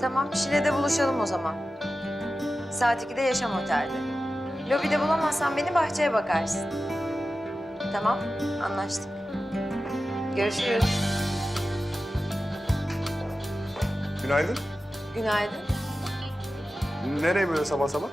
Tamam, Şile'de buluşalım o zaman. Saat 2'de Yaşam Otel'de. Lobide bulamazsan beni bahçeye bakarsın. Tamam, anlaştık. Görüşürüz. Günaydın. Günaydın. Nereye böyle sabah sabah?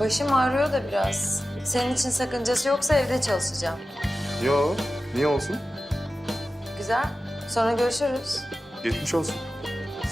Başım ağrıyor da biraz. Senin için sakıncası yoksa evde çalışacağım. Yo, niye olsun? Güzel. Sonra görüşürüz. Geçmiş olsun.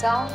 Sağ ol.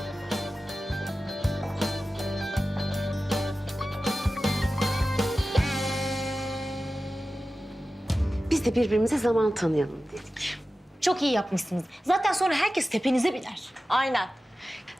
Biz de birbirimize zaman tanıyalım dedik. Çok iyi yapmışsınız. Zaten sonra herkes tepenize biner. Aynen.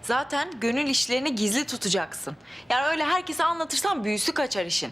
Zaten gönül işlerini gizli tutacaksın. Yani öyle herkese anlatırsan büyüsü kaçar işin.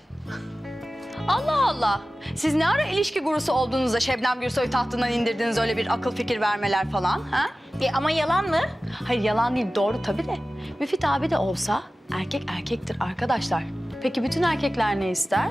Allah Allah. Siz ne ara ilişki gurusu olduğunuzda Şebnem Gürsoy tahtından indirdiniz öyle bir akıl fikir vermeler falan ha? E, ama yalan mı? Hayır yalan değil doğru tabii de. Müfit abi de olsa erkek erkektir arkadaşlar. Peki bütün erkekler ne ister?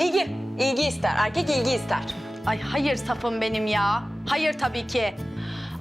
İlgi, ilgi ister. Erkek ilgi ister. Ay hayır safım benim ya. Hayır tabii ki.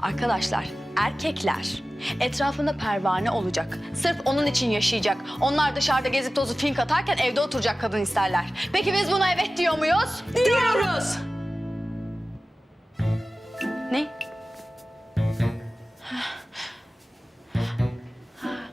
Arkadaşlar erkekler etrafında pervane olacak. Sırf onun için yaşayacak. Onlar dışarıda gezip tozu fink atarken evde oturacak kadın isterler. Peki biz buna evet diyor muyuz? Diyoruz. Ne?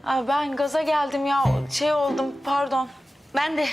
Aa, ben gaza geldim ya. Şey oldum, pardon. Ben de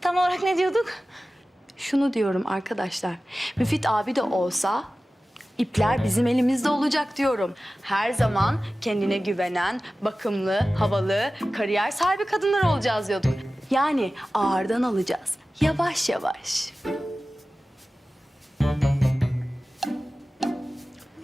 tam olarak ne diyorduk? Şunu diyorum arkadaşlar. Müfit abi de olsa ipler bizim elimizde olacak diyorum. Her zaman kendine güvenen, bakımlı, havalı, kariyer sahibi kadınlar olacağız diyorduk. Yani ağırdan alacağız. Yavaş yavaş.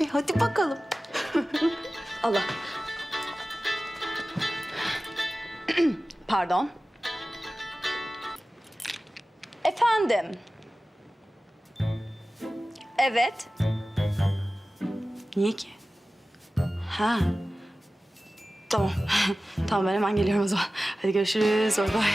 E hadi bakalım. Allah. Pardon. Efendim. Evet. Niye ki? Ha. Tamam. tamam ben hemen geliyorum o zaman. Hadi görüşürüz. Bay bay.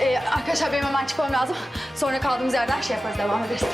Ee, arkadaşlar benim hemen çıkmam lazım. Sonra kaldığımız yerden şey yaparız, devam ederiz.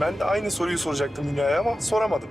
Ben de aynı soruyu soracaktım Hülya'ya ama soramadım.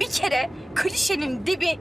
Bir kere klişenin dibi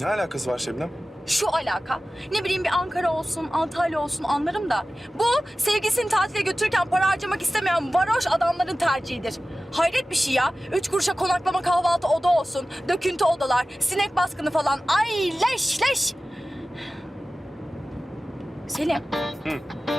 Ne alakası var Şebnem? şu alaka. Ne bileyim bir Ankara olsun, Antalya olsun anlarım da. Bu sevgilisini tatile götürürken para harcamak istemeyen varoş adamların tercihidir. Hayret bir şey ya. Üç kuruşa konaklama kahvaltı oda olsun, döküntü odalar, sinek baskını falan. Ay leş leş. Selim.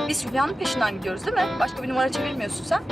Biz Hülya'nın peşinden gidiyoruz değil mi? Başka bir numara çevirmiyorsun sen.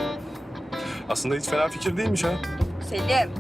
Aslında hiç fena fikir değilmiş ha. Selim.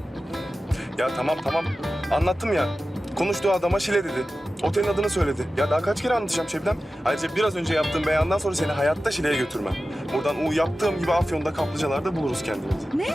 Ya tamam tamam. Anlattım ya. Konuştuğu adama Şile dedi. Otelin adını söyledi. Ya daha kaç kere anlatacağım Şebnem? Ayrıca biraz önce yaptığım beyandan sonra seni hayatta Şile'ye götürmem. Buradan U yaptığım gibi Afyon'da kaplıcalarda buluruz kendimizi. Ne?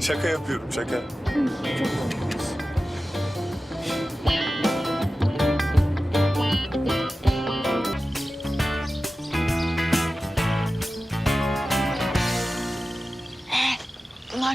Şaka yapıyorum şaka. Bunlar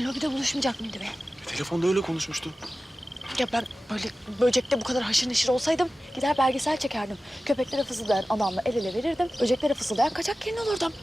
lobide buluşmayacak mıydı be? Telefonda öyle konuşmuştu. Ya ben böyle böcekte bu kadar haşır neşir olsaydım gider belgesel çekerdim. Köpeklere fısıldayan adamla el ele verirdim. Böceklere fısıldayan kaçak gelin olurdum.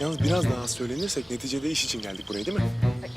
Yalnız biraz daha az söylenirsek neticede iş için geldik buraya değil mi?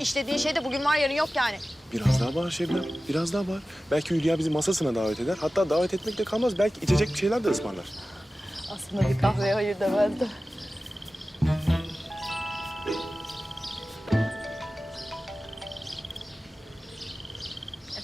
İşlediğin şey de bugün var yarın yok yani. Biraz daha bağır Şebnem. Biraz daha bağır. Belki Hülya bizi masasına davet eder. Hatta davet etmekle kalmaz. Belki içecek bir şeyler de ısmarlar. Aslında bir kahveye hayır demezdim.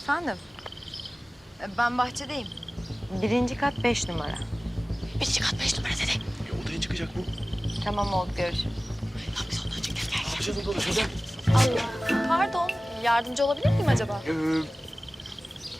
Efendim? E, Ben bahçedeyim. Birinci kat beş numara. Bir çıkart beş numara dedi. Ya odaya çıkacak bu. Tamam oldu, görüşürüz. Biz ondan önce gel gel. Yapacağız odada Şebnem. Pardon, yardımcı olabilir miyim acaba? Ee,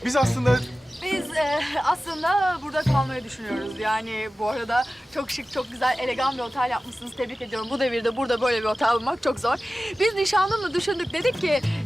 biz aslında Biz e, aslında burada kalmayı düşünüyoruz. Yani bu arada çok şık, çok güzel, elegan bir otel yapmışsınız. Tebrik ediyorum. Bu devirde burada böyle bir otel bulmak çok zor. Biz nişanlımla düşündük. Dedik ki e,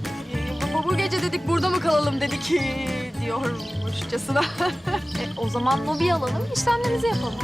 bu gece dedik burada mı kalalım dedik diyormuşçasına. e, o zaman lobi alalım, işlemlerimizi yapalım.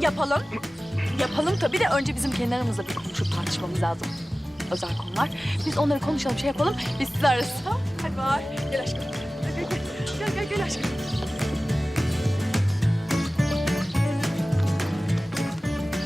Yapalım. Yapalım tabii de önce bizim kendi aramızda bir konuşup tartışmamız lazım. Özel konular. Biz onları konuşalım, şey yapalım. Biz sizi ararız. Hadi var. Gel aşkım. Gel, gel, gel, gel, gel aşkım.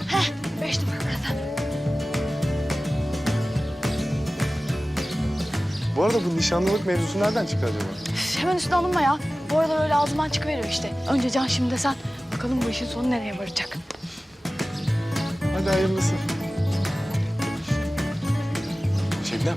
Heh, beş numara. Bu arada bu nişanlılık mevzusu nereden çıktı acaba? Üf, hemen üstüne alınma ya. Bu aralar öyle ağzımdan çıkıveriyor işte. Önce Can şimdi de sen. Bakalım bu işin sonu nereye varacak. Hadi hayırlısı. Şebnem.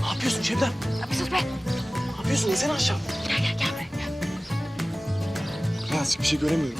Ne yapıyorsun Şebnem? Ya bir sus be. Ne yapıyorsun? İnsene aşağı. Gel gel gel. Gel. Birazcık bir şey göremiyorum.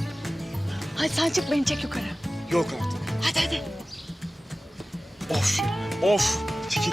Hadi sen çık beni çek yukarı. Yok artık. Hadi hadi. Of. Of. Çekil.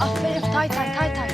Aferin tay tay tay tay.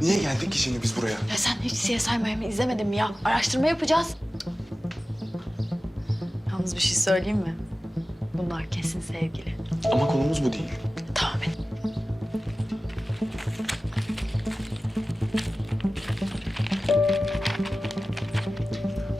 Niye geldik ki şimdi biz buraya? Ya sen hiç CSI Miami izlemedin mi ya? Araştırma yapacağız. Yalnız bir şey söyleyeyim mi? Bunlar kesin sevgili. Ama konumuz bu değil. Tamam be.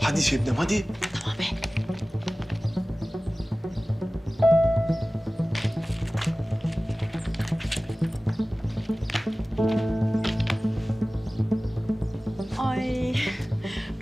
Hadi Şebnem hadi. Tamam be. Ay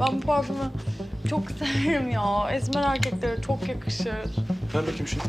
ben bu parfümü çok severim ya. Esmer erkeklere çok yakışır. Ver bakayım şunu.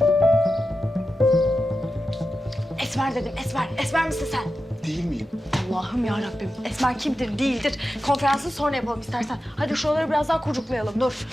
Esmer dedim Esmer. Esmer misin sen? Değil miyim? Allah'ım ya Rabbim. Esmer kimdir, değildir. Konferansı sonra yapalım istersen. Hadi şuraları biraz daha kurcuklayalım. Dur.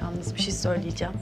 Yalnız bir şey söyleyeceğim.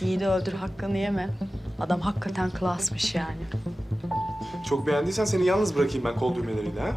Yiğidi öldür hakkını yeme. Adam hakikaten klasmış yani. Çok beğendiysen seni yalnız bırakayım ben kol düğmeleriyle ha.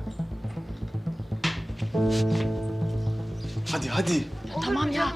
Hadi hadi. tamam ya. Ya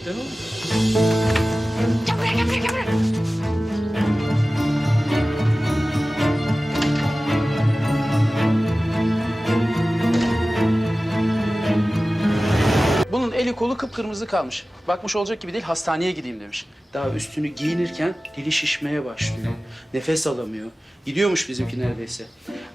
neden olur? Gel buraya, gel buraya, gel buraya. Kolu kıpkırmızı kalmış. Bakmış olacak gibi değil, hastaneye gideyim demiş. Daha üstünü giyinirken dili şişmeye başlıyor. Nefes alamıyor. Gidiyormuş bizimki neredeyse.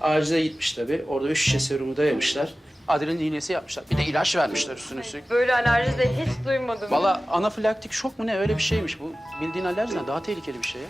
Acile gitmiş tabii. Orada üç şişe serumu dayamışlar. Adrenalin iğnesi yapmışlar. Bir de ilaç vermişler üstüne üstlük. Böyle alerji de hiç duymadım. Valla anafilaktik şok mu ne öyle bir şeymiş. Bu bildiğin alerjiden daha tehlikeli bir şey ya.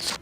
Sokmadılar. Bari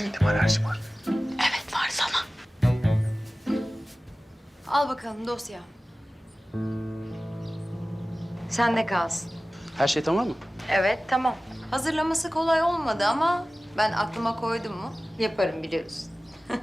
Mi alerji var? Evet, var sana. Al bakalım dosya. Sen de kalsın. Her şey tamam mı? Evet tamam. Hazırlaması kolay olmadı ama ben aklıma koydum mu yaparım biliyorsun.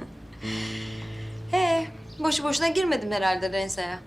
Ee, boşu boşuna girmedim herhalde Rensa'ya.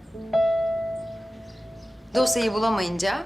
Dosyayı bulamayınca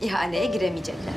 ihaleye giremeyecekler.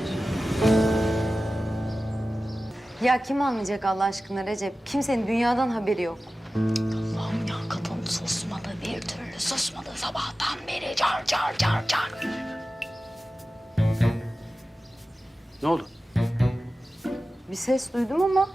Ya kim anlayacak Allah aşkına Recep? Kimsenin dünyadan haberi yok. Allah'ım ya kadın susmadı bir türlü susmadı sabahtan beri car car car car. Ne oldu? Bir ses duydum ama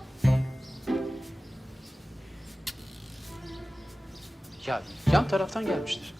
Ya yan taraftan gelmiştir.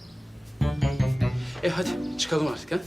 E hadi çıkalım artık ha.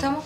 tamam.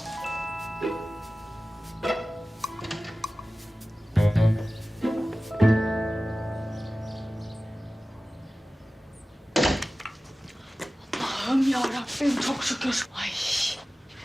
Rabbim çok şükür. Ay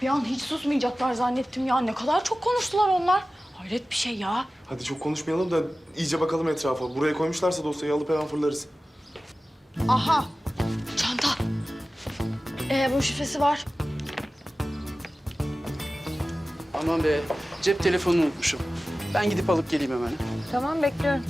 bir an hiç susmayacaklar zannettim ya. Ne kadar çok konuştular onlar. Hayret bir şey ya. Hadi çok konuşmayalım da iyice bakalım etrafa. Buraya koymuşlarsa dosyayı alıp hemen fırlarız. Aha çanta. Ee, bu şifresi var. Aman be cep telefonunu unutmuşum. Ben gidip alıp geleyim hemen. Tamam bekliyorum.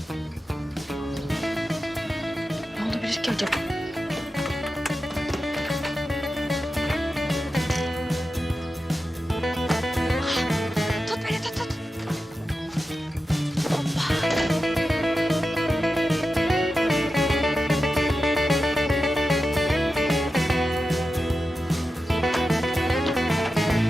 Ne olabilir ki acaba?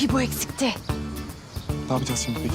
Bir bu eksikti. Ne yapacağız şimdi peki?